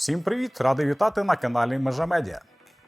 Всім привіт! Радий вітати на каналі Межа Медіа.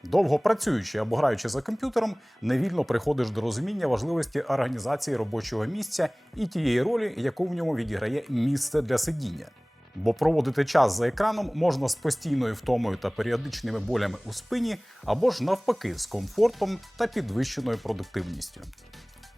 Довго працюючи або граючи за комп'ютером, невільно приходиш до розуміння важливості організації робочого місця і тієї ролі, яку в ньому відіграє місце для сидіння. Бо проводити час за екраном можна з постійною втомою та періодичними болями у спині, або ж навпаки, з комфортом та підвищеною продуктивністю.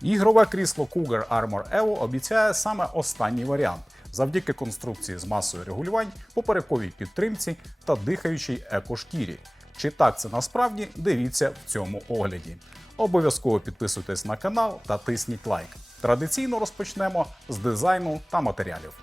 Ігрове крісло Cougar Armor Evo обіцяє саме останній варіант завдяки конструкції з масою регулювань, поперековій підтримці та дихаючій екошкірі. Чи так це насправді дивіться в цьому огляді. Обов'язково підписуйтесь на канал та тисніть лайк. Традиційно розпочнемо з дизайну та матеріалів.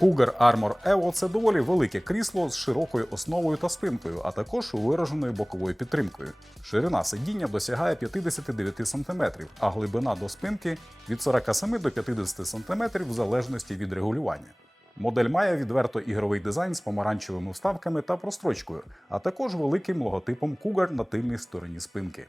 Cougar Armor Evo – це доволі велике крісло з широкою основою та спинкою, а також вираженою боковою підтримкою. Ширина сидіння досягає 59 см, а глибина до спинки від 47 до 50 см в залежності від регулювання. Модель має відверто ігровий дизайн з помаранчевими вставками та прострочкою, а також великим логотипом Cougar на тильній стороні спинки.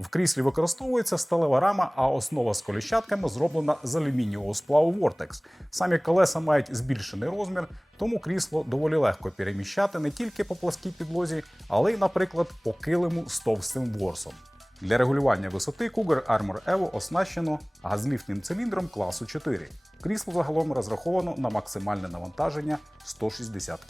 В кріслі використовується сталева рама, а основа з коліщатками зроблена з алюмінієвого сплаву Vortex. Самі колеса мають збільшений розмір, тому крісло доволі легко переміщати не тільки по пласкій підлозі, але й, наприклад, по килиму з товстим ворсом. Для регулювання висоти Cougar Armor Evo оснащено газліфтним циліндром класу 4. Крісло загалом розраховано на максимальне навантаження 160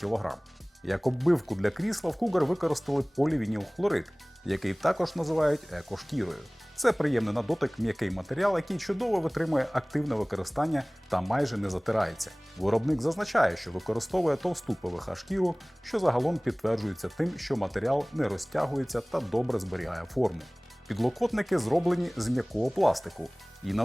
кг. Як оббивку для крісла в Cougar використали полівінілхлорид, який також називають екошкірою. Це приємний на дотик м'який матеріал, який чудово витримує активне використання та майже не затирається. Виробник зазначає, що використовує товсту ПВХ шкіру, що загалом підтверджується тим, що матеріал не розтягується та добре зберігає форму. Підлокотники зроблені з м'якого пластику, і на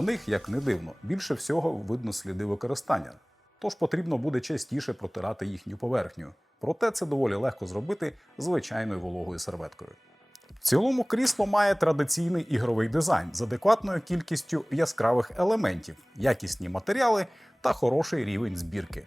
них, як не дивно, більше всього видно сліди використання. Тож потрібно буде частіше протирати їхню поверхню. Проте це доволі легко зробити звичайною вологою серветкою. В цілому крісло має традиційний ігровий дизайн з адекватною кількістю яскравих елементів, якісні матеріали та хороший рівень збірки.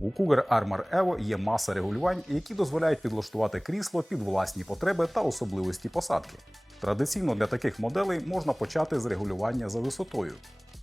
У Cougar Armor Evo є маса регулювань, які дозволяють підлаштувати крісло під власні потреби та особливості посадки. Традиційно для таких моделей можна почати з регулювання за висотою.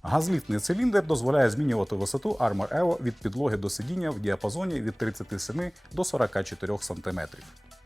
Газлітний циліндр дозволяє змінювати висоту Armor Evo від підлоги до сидіння в діапазоні від 37 до 44 см.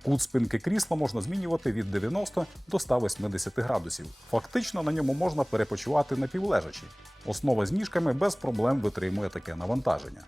Кут спинки крісла можна змінювати від 90 до 180 градусів. Фактично на ньому можна перепочивати напівлежачи. Основа з ніжками без проблем витримує таке навантаження.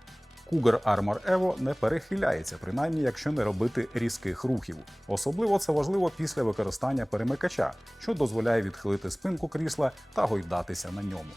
Cougar Armor Evo не перехиляється, принаймні якщо не робити різких рухів. Особливо це важливо після використання перемикача, що дозволяє відхилити спинку крісла та гойдатися на ньому.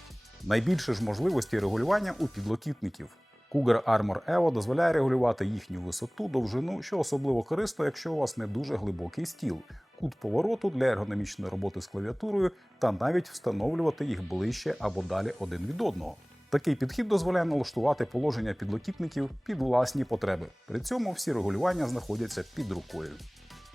Найбільше ж можливості регулювання у підлокітників. Cougar Armor Evo дозволяє регулювати їхню висоту, довжину, що особливо корисно, якщо у вас не дуже глибокий стіл, кут повороту для ергономічної роботи з клавіатурою та навіть встановлювати їх ближче або далі один від одного. Такий підхід дозволяє налаштувати положення підлокітників під власні потреби. При цьому всі регулювання знаходяться під рукою.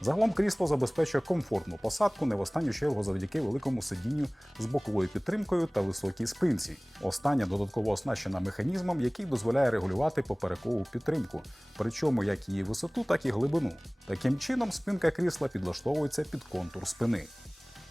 Загалом крісло забезпечує комфортну посадку не в останню чергу завдяки великому сидінню з боковою підтримкою та високій спинці. Остання додатково оснащена механізмом, який дозволяє регулювати поперекову підтримку, причому як її висоту, так і глибину. Таким чином, спинка крісла підлаштовується під контур спини.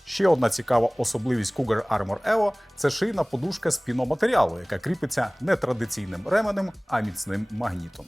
Ще одна цікава особливість Cougar Armor Evo – це шийна подушка з піноматеріалу, яка кріпиться не традиційним ременем, а міцним магнітом.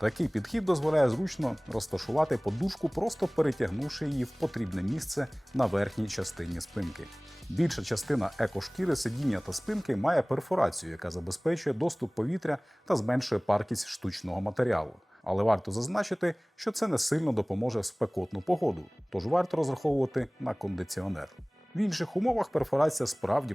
Такий підхід дозволяє зручно розташувати подушку, просто перетягнувши її в потрібне місце на верхній частині спинки. Більша частина екошкіри сидіння та спинки має перфорацію, яка забезпечує доступ повітря та зменшує паркість штучного матеріалу. Але варто зазначити, що це не сильно допоможе в спекотну погоду, тож варто розраховувати на кондиціонер. В інших умовах перфорація справді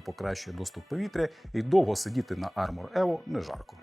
покращує доступ повітря і довго сидіти на Armor Evo не жарко.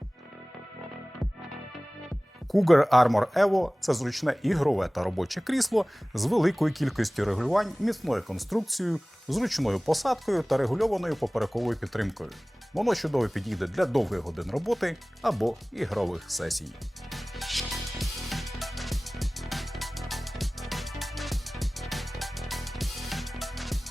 Cougar Armor Evo – це зручне ігрове та робоче крісло з великою кількістю регулювань, міцною конструкцією, зручною посадкою та регульованою поперековою підтримкою. Воно чудово підійде для довгих годин роботи або ігрових сесій.